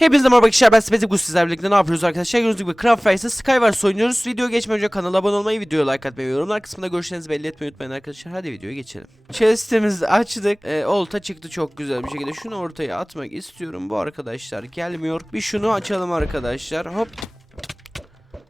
Hepinize merhaba arkadaşlar ben Spezi Gus sizlerle birlikte ne yapıyoruz arkadaşlar? Gördüğünüz gibi Craft Face'de Skywars oynuyoruz. Video geçmeden önce kanala abone olmayı videoya like atmayı ve yorumlar kısmında görüşlerinizi belli etmeyi unutmayın arkadaşlar. Hadi videoya geçelim. Chest'imizi açtık. Ee, Olta çıktı çok güzel bir şekilde. Şunu ortaya atmak istiyorum. Bu arkadaşlar gelmiyor. Bir şunu açalım arkadaşlar. Hop.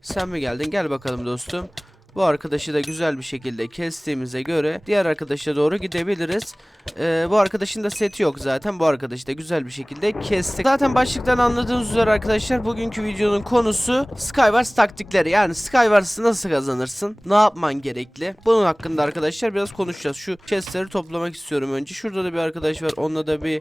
Sen mi geldin? Gel bakalım dostum bu arkadaşı da güzel bir şekilde kestiğimize göre diğer arkadaşa doğru gidebiliriz. Ee, bu arkadaşın da seti yok zaten. Bu arkadaşı da güzel bir şekilde kestik. Zaten başlıktan anladığınız üzere arkadaşlar bugünkü videonun konusu Skywars taktikleri. Yani Skywars'ı nasıl kazanırsın? Ne yapman gerekli? Bunun hakkında arkadaşlar biraz konuşacağız. Şu chestleri toplamak istiyorum önce. Şurada da bir arkadaş var. Onunla da bir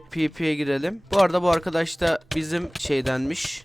PvP'ye girelim. Bu arada bu arkadaş da bizim şeydenmiş.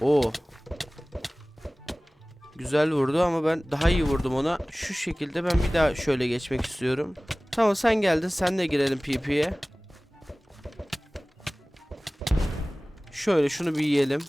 Oo. Güzel vurdu ama ben daha iyi vurdum ona. Şu şekilde ben bir daha şöyle geçmek istiyorum. Tamam sen geldin. Senle girelim PP'ye. Şöyle şunu bir yiyelim.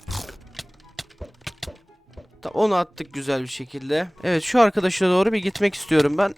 Tamam onu attık güzel bir şekilde. Evet şu arkadaşa doğru bir gitmek istiyorum ben.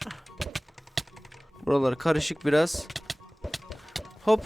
Buralar karışık biraz. Hop.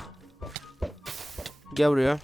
Gel buraya.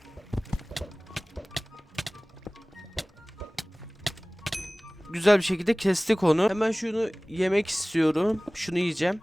Güzel bir şekilde kestik onu. Hemen şunu yemek istiyorum. Şunu yiyeceğim.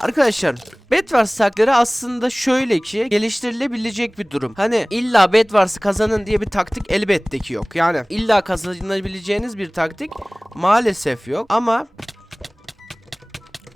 Arkadaşlar Bedwars taktikleri aslında şöyle ki geliştirilebilecek bir durum. Hani illa Bedwars'ı kazanın diye bir taktik elbette ki yok. Yani illa kazanabileceğiniz bir taktik maalesef yok. Ama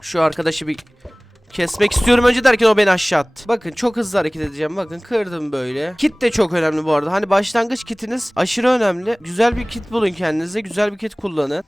şu arkadaşı bir Kesmek istiyorum önce derken o beni aşağı attı. Bakın çok hızlı hareket edeceğim. Bakın kırdım böyle. Kit de çok önemli bu arada. Hani başlangıç kitiniz aşırı önemli. Güzel bir kit bulun kendinize. Güzel bir kit kullanın.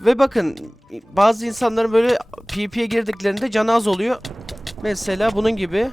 Ve bakın bazı insanların böyle PvP'ye girdiklerinde canı az oluyor. Mesela bunun gibi.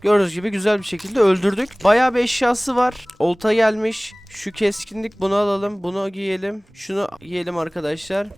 Gördüğünüz gibi güzel bir şekilde öldürdük. Bayağı bir eşyası var. Olta gelmiş. Şu keskinlik bunu alalım. Bunu giyelim. Şunu giyelim arkadaşlar.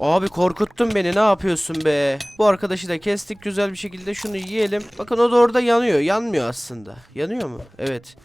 Abi korkuttun beni ne yapıyorsun be? Bu arkadaşı da kestik güzel bir şekilde şunu yiyelim. Bakın o da orada yanıyor. Yanmıyor aslında. Yanıyor mu? Evet.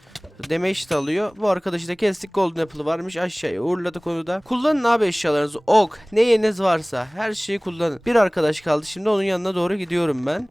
Damage de alıyor. Bu arkadaşı da kestik. Golden Apple varmış. Aşağıya uğurladık onu da. Kullanın abi eşyalarınızı. Ok. Neyiniz varsa. Her şeyi kullanın. Bir arkadaş kaldı. Şimdi onun yanına doğru gidiyorum ben.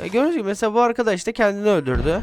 Ya gördüğünüz gibi mesela bu arkadaş da kendini öldürdü.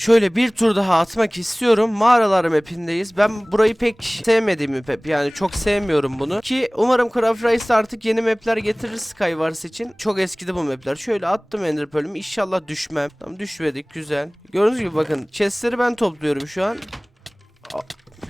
Şöyle bir tur daha atmak istiyorum. Mağaralar mapindeyiz. Ben burayı pek sevmediğim bir map. Yani çok sevmiyorum bunu. Ki umarım Craft Race artık yeni mapler getirir Skywars için. Çok eskidi bu mapler. Şöyle attım Ender Pearl'ümü. İnşallah düşmem. Tamam düşmedik. Güzel. Gördüğünüz gibi bakın. Chestleri ben topluyorum şu an.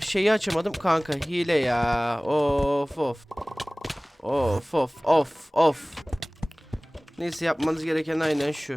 Şeyi açamadım kanka. Hile ya. Of of. Of of of of. Neyse yapmanız gereken aynen şu.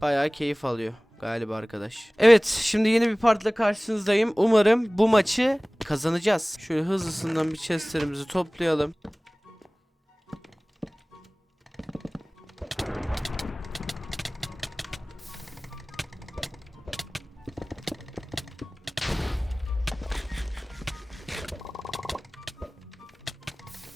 Bayağı keyif alıyor galiba arkadaş. Evet şimdi yeni bir partla karşınızdayım. Umarım bu maçı kazanacağız. Şöyle hızlısından bir chestlerimizi toplayalım.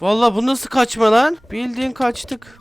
Vallahi bu nasıl kaçma lan? Bildiğin kaçtık.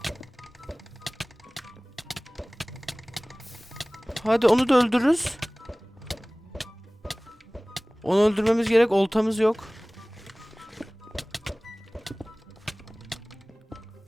Hadi onu da öldürürüz. Onu öldürmemiz gerek. Oltamız yok.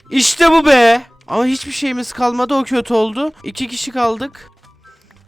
İşte bu be. Ama hiçbir şeyimiz kalmadı. O kötü oldu. İki kişi kaldık.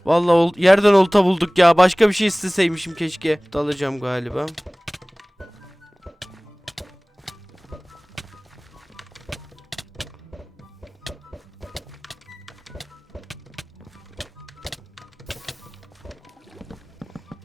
Vallahi yerden olta bulduk ya. Başka bir şey isteseymişim keşke. Dalacağım galiba.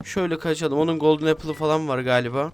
Şöyle kaçalım. Onun golden apple'ı falan var galiba.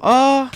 Aa!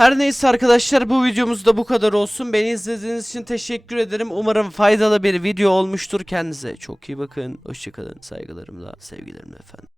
Her neyse arkadaşlar bu videomuz da bu kadar olsun. Beni izlediğiniz için teşekkür ederim. Umarım faydalı bir video olmuştur. Kendinize çok iyi bakın. Hoşçakalın. Saygılarımla, sevgilerimle efendim.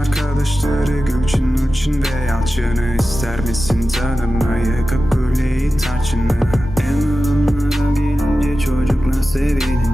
Arkadaşları Gülçin için yalçını ister misin tanımayı Kakuleyi tarçını En gelince çocukla sevinin